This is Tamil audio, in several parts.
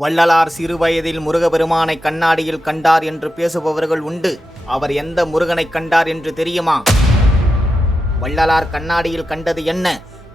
வள்ளலார் சிறுவயதில் முருகபெருமானை கண்ணாடியில் கண்டார் என்று பேசுபவர்கள் உண்டு. அவர் எந்த முருகனை கண்டார் என்று தெரியுமா? வள்ளலார் கண்ணாடியில் கண்டது என்ன?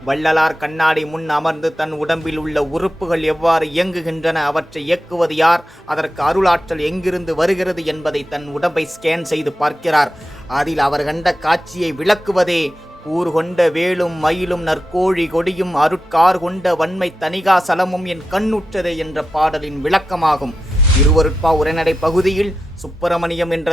வள்ளலார் கண்ணாடி முன் அமர்ந்து தன் உடம்பில் உள்ள உறுப்புகள் எவ்வாறு இயங்குகின்றன அவற்றை இயக்குவது யார் அதற்கு அருளாற்றல் எங்கிருந்து வருகிறது என்பதை தன் உடம்பை ஸ்கேன் செய்து பார்க்கிறார். அதில் அவர் கண்ட காட்சியை விளக்குவதே ஊர் கொண்ட வேலும் மயிலும் நற்கோழி கொடியும் அருட்கார் கொண்ட வன்மை தனிகா சலமும் என் கண்ணுற்றதே என்ற பாடலின் விளக்கமாகும். திருவருட்பா உரைநடை பகுதியில் சுப்பிரமணியம் என்ற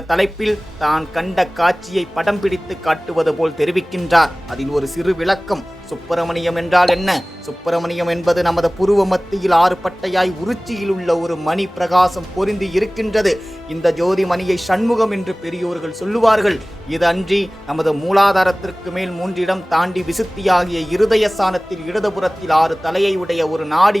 தலைப்பில் தான் கண்ட காட்சியை படம் பிடித்து காட்டுவது போல் தெரிவிக்கின்றார். அதில் ஒரு சிறு விளக்கம் சுப்பிரமணியம் என்றால் என்ன? சுப்பிரமணியம் என்பது நமது புருவ மத்தியில் ஆறு பட்டையாய் உருச்சியில் உள்ள ஒரு மணி பிரகாசம் பொருந்தி இருக்கின்றது. இந்த ஜோதி மணியை சண்முகம் என்று பெரியோர்கள் சொல்லுவார்கள். இது அன்றி நமது மூலாதாரத்திற்கு மேல் மூன்றிடம் தாண்டி விசுத்தியாகிய இருதய சாணத்தில் இடதுபுறத்தில் ஆறு தலையை உடைய ஒரு நாடு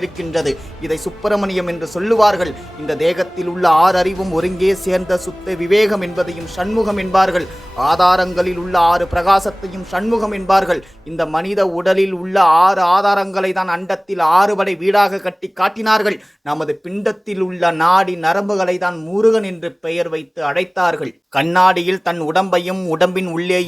இருக்கின்றது. இதை சுப்பிரமணியம் என்று சொல்லுவார்கள். இந்த தேகத்தில் உள்ள ஆறு அறிவும் ஒருங்கே சேர்ந்த சுத்த விவேகம் என்பதையும் சண்முகம் என்பார்கள். ஆதாரங்களில் உள்ள ஆறு பிரகாசத்தையும் சண்முகம் என்பார்கள். இந்த மனித உடலில் உள்ள ஆறு ஆதாரங்களை தான் அண்டத்தில் ஆறு வடை வீடாக கட்டி காட்டினார்கள். நமது பிண்டத்தில் உள்ள நாடி நரம்புகளை தான் முருகன் என்று பெயர் வைத்து அழைத்தார்கள். கண்ணாடியில் தன் உடம்பையும் உடம்பின் உள்ளே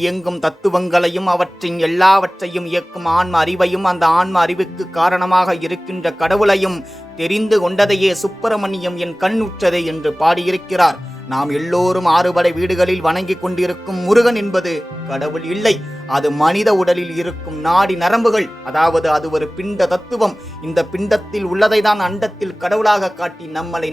இயங்கும் தத்துவங்களையும் அவற்றின் எல்லாவற்றையும் இயக்கும் ஆன்ம அறிவையும் அந்த ஆன்ம அறிவுக்கு காரணமாக இருக்கின்ற கடவுளையும் தெரிந்து கொண்டதையே சுப்பிரமணியம் என் கண்ணுற்றதே என்று பாடியிருக்கிறார். நாம் எல்லோரும் ஆறுபடை வீடுகளில் வணங்கிக் கொண்டிருக்கும் முருகன் என்பது கடவுள் இல்லை. அது மனித உடலில் இருக்கும் நாடி நரம்புகள். அதாவது அது ஒரு பிண்ட தத்துவம். இந்த பிண்டத்தில் உள்ளதை தான் அண்டத்தில் கடவுளாக காட்டி நம்மளை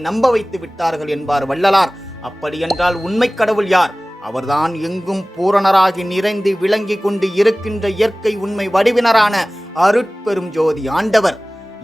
நம்ப வைத்து விட்டார்கள் என்பார் வள்ளலார். அப்படியென்றால் உண்மை கடவுள் யார்? அவர்தான் எங்கும் பூரணராகி நிறைந்து விளங்கி கொண்டு இருக்கின்ற இயற்கை உண்மை வடிவினரான அருட்பெரும் ஜோதி ஆண்டவர்.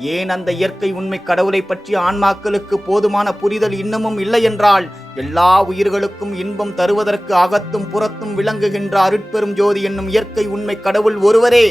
ஏன் அந்த இயற்கை உண்மை கடவுளை பற்றி ஆன்மாக்களுக்கு போதுமான புரிதல் இன்னமும் இல்லை என்றால் எல்லா உயிர்களுக்கும் இன்பம் தருவதற்கு அகத்தும் புறத்தும் விளங்குகின்ற அருட்பெரும் ஜோதி என்னும் இயற்கை உண்மை கடவுள் ஒருவரே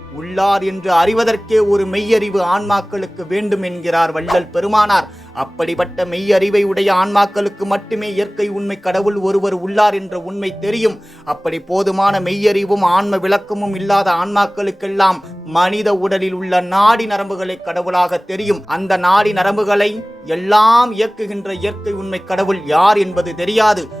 உள்ளார் என்று அறிவதற்கே ஒரு மெய்யறிவு ஆன்மாக்களுக்கு வேண்டும் என்கிறார் வள்ளல் பெருமானார். அப்படிப்பட்ட மெய்யறிவை உடைய ஆன்மாக்களுக்கு மட்டுமே இயற்கை உண்மை கடவுள் ஒருவர் உள்ளார் என்ற உண்மை தெரியும். அப்படி போதுமான மெய்யறிவும் ஆன்ம விளக்கமும் இல்லாத ஆன்மாக்களுக்கெல்லாம் மனித உடலில் உள்ள நாடி நரம்புகளை கடவுளாக தெரியும். அந்த நாடி நரம்புகளை எல்லாம் இயக்குகின்ற இயற்கை உண்மை கடவுள் யார் என்பது தெரியாது.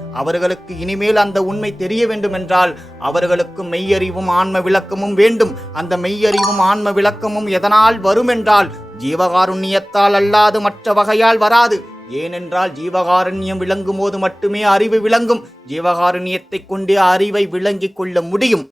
அவர்களுக்கு இனிமேல் அந்த உண்மை தெரிய வேண்டும் என்றால் அவர்களுக்கு மெய்யறிவும் ஆன்ம விளக்கமும் வேண்டும். அந்த மெய்யறிவும் ஆன்ம விளக்கமும் எதனால் வரும் என்றால் ஜீவகாருண்யத்தால் அல்லாது மற்ற வகையால் வராது. ஏனென்றால் ஜீவகாருண்யம் விளங்கும் போது மட்டுமே அறிவு விளங்கும். ஜீவகாருண்யத்தை கொண்டே அறிவை விளங்கிக் கொள்ள முடியும்.